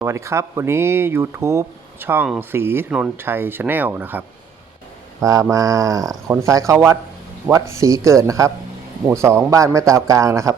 สวัสดีครับ วันนี้ YouTube ช่องสีนนชัยชาแนลนะครับพามาคนซ้ายเข้าวัดวัดสีเกิดนะครับ หมู่สองบ้านแม่ตาวกลางนะครับ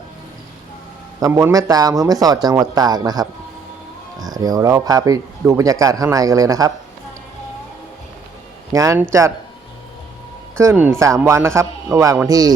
ตำบลแม่ตาวอำเภอแม่สอดจังหวัดตากนะครับ เดี๋ยวเราพาไปดูบรรยากาศข้างในกันเลยนะครับ งานจัดขึ้น 3 วันนะครับ ระหว่างวันที่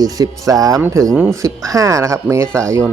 13 ถึง 15 นะครับ เมษายน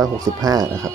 2565 นะครับ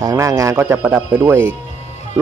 ทางหน้างานก็จะประดับไปด้วย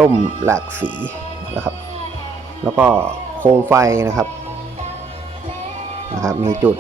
ล่มหลากสีนะครับ แล้วก็โคมไฟนะครับนะครับ มีจุด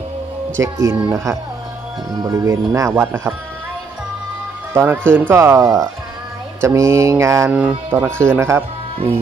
เช็คอินนะครับบริเวณหน้าวัดนะครับ ตอนกลางคืนก็จะมีงานตอนกลางคืนนะครับ มี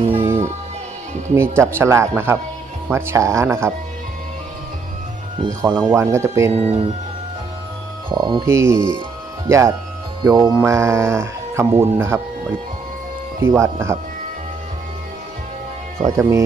มีจับฉลากนะครับวัดฉานะครับ มีของรางวัลก็จะเป็นของที่ญาติโยมมา ทำบุญนะครับที่วัดนะครับ ก็จะมี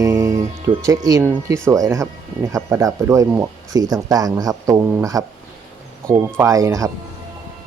จุดเช็คอินที่สวยนะครับนี่ครับ ประดับไปด้วยหมวกสีต่างๆนะครับ ตรงนะครับ โคมไฟนะครับ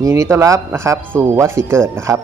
ยินดีต้อนรับนะครับ สู่วัดสีเกิดนะครับ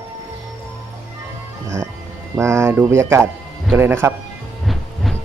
นะฮะมาดูบรรยากาศกันเลยนะครับ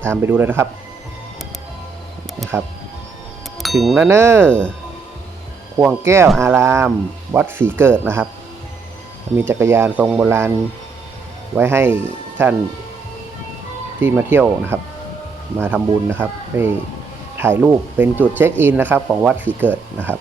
ตามไปดูเลยนะครับนะครับ ถึงแล้วเนอะควงแก้วอาราม วัดสีเกิดนะครับ มีจักรยานทรงโบราณไว้ให้ท่านที่มาเที่ยวนะครับ มาทำบุญนะครับได้ถ่ายรูปเป็นจุดเช็คอินนะครับ ของวัดสีเกิดนะครับ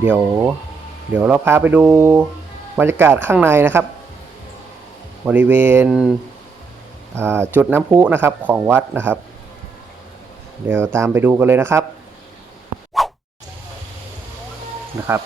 เดี๋ยว เดี๋ยวเราพาไปดูบรรยากาศข้างในนะครับ บริเวณจุดน้ำพุนะครับของวัดนะครับ เดี๋ยวตามไปดูกันเลยนะครับ นะครับ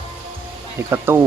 นี่ก็ตู้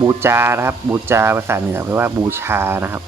บูชานะครับ บูชาภาษาเหนือแปลว่าบูชานะครับ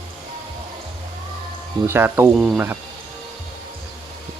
บูชาตุงนะครับ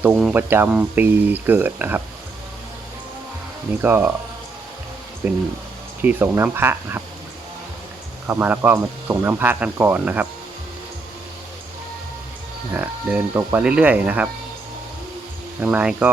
ตุงประจำปีเกิดนะครับ นี่ก็เป็นที่ส่งน้ำพระนะครับ เข้ามาแล้วก็มาส่งน้ำพระกันก่อนนะครับเดินตรงไปเรื่อยๆนะครับข้างในก็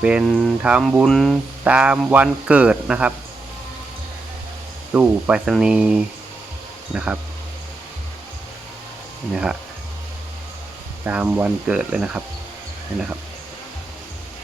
เป็นทำบุญตามวันเกิดนะครับ ตู้ไปรษณีย์นะครับนี่นะครับตามวันเกิดเลยนะครับนี่นะครับ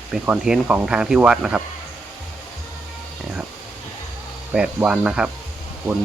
เป็นคอนเทนต์ของทางที่วัดนะครับนะครับแปดวันนะครับคน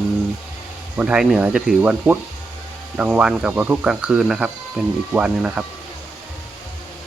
คนไทยเหนือจะถือวันพุธกลางวันกับวันทุกกลางคืนนะครับ เป็นอีกวันหนึงนะครับ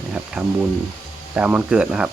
นะครับทำบุญตามวันเกิดนะครับ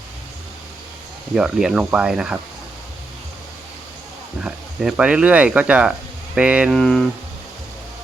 หยอดเหรียญลงไปนะครับนะฮะเดินไปเรื่อยๆ ก็จะเป็น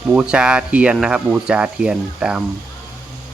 บูชาเทียนนะครับ บูชาเทียนตาม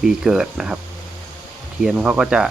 ปีเกิดนะครับ เทียนเขาก็จะ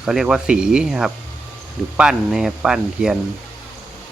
เขาเรียกว่าสีนะครับ หรือปั้นเนี่ยปั้นเทียน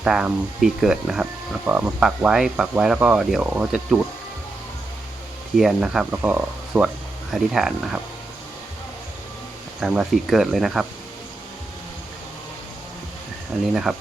ตามปีเกิดนะครับ แล้วก็มาปักไว้ปักไว้แล้วก็เดี๋ยวเขาจะจุดเทียนนะครับ แล้วก็สวดอธิษฐานนะครับ ตามราศีเกิดเลยนะครับ อันนี้นะครับ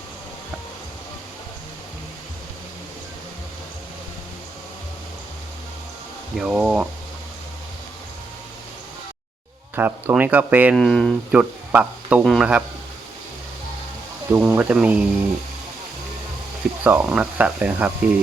เดี๋ยว ครับ ตรงนี้ก็เป็นจุดปักตุงนะครับ ตุงก็จะมี 12 นักสัตว์เลยนะครับ ที่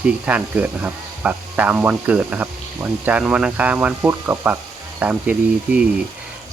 ที่ท่านเกิดนะครับ ปักตามวันเกิดนะครับ วันจันทร์วันอังคารวันพุธก็ปักตามเจดีย์ที่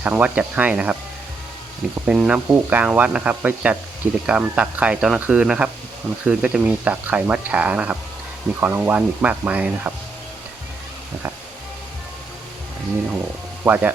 ทางวัดจัดให้นะครับ นี่ก็เป็นน้ำพุกลางวัดนะครับ ไปจัดกิจกรรมตักไข่ตอนกลางคืนนะครับตอนกลางคืนก็จะมีตักไข่มัดฉานะครับ มีของรางวัลอีกมากมายนะครับนะครับอันนี้โอ้โหกว่าจะ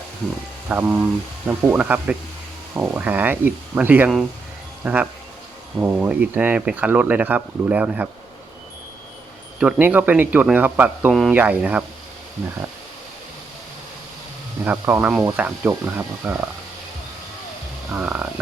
ทำน้ำพุนะครับโอ้โหหาอิฐมาเรียงนะครับโอ้โหอิฐนี่เป็นคันรถเลยนะครับ ดูแล้วนะครับ จุดนี้ก็เป็นอีกจุดหนึ่งครับ ปักตรงใหญ่นะครับนะครับนะครับท่องน้ำโมสามจบนะครับแล้วก็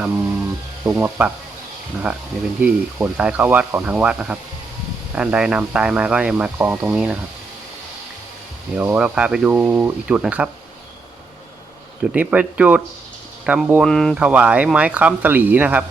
นำตุงมาปักนะครับนี่เป็นที่ขนทรายเข้าวัดของทางวัดนะครับท่านใดนำทรายมาก็จะมากองตรงนี้นะครับ เดี๋ยวเราพาไปดูอีกจุดนะครับ จุดนี้เป็นจุดทำบุญถวายไม้ค้ำตลีนะครับ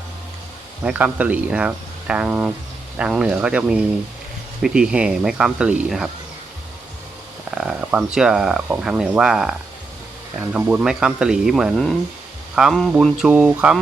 ไม้ค้ำตลีนะครับ ทางทางเหนือก็จะมีวิธีแห่ไม้ค้ำตลีนะครับความเชื่อของทางเหนือว่า การทำบุญไม้ค้ำตลีเหมือน ค้ำบุญชูค้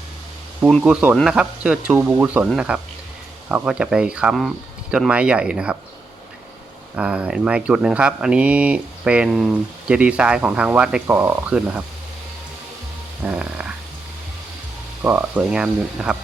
ำบุญกุศลนะครับ เชิดชูบุญกุศลนะครับเขาก็จะไปค้ำที่ต้นไม้ใหญ่นะครับอ่าเห็นไหมจุดหนึ่งครับ อันนี้เป็นเจดีย์ทรายของทางวัดได้ก่อขึ้นนะครับอ่าก็สวยงามอยู่นะครับ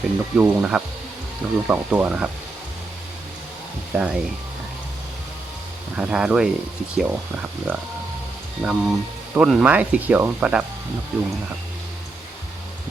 เป็นนกยูงนะครับนกยูงสองตัวนะครับใช่ทาทาด้วยสีเขียวนะครับแล้วนำ ต้นไม้สีเขียวประดับนกยูงนะครับ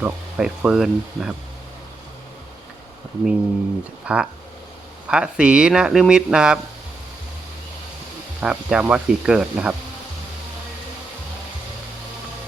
ดอกไฟเฟิร์นนะครับ มีพระพระศรีนะลืมิตรนะครับ พระประจำวัดศรีเกิดนะครับ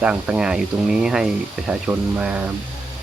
ตั้งตระหง่ายอยู่ตรงนี้ให้ประชาชนมา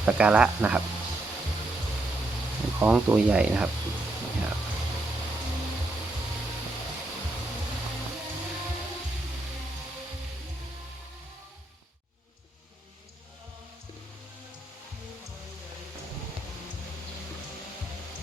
สักการะนะครับ ของตัวใหญ่นะครับนะครับ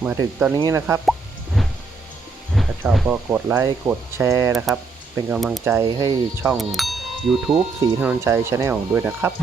มาถึงตอนนี้นะครับถ้าชอบก็กดไลค์กดแชร์นะครับ เป็นกำลังใจให้ช่อง YouTube สีถนนชัยชาแนลด้วยนะครับ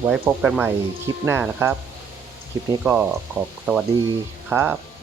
ไว้พบกันใหม่คลิปหน้านะครับ คลิปนี้ก็ขอสวัสดีครับ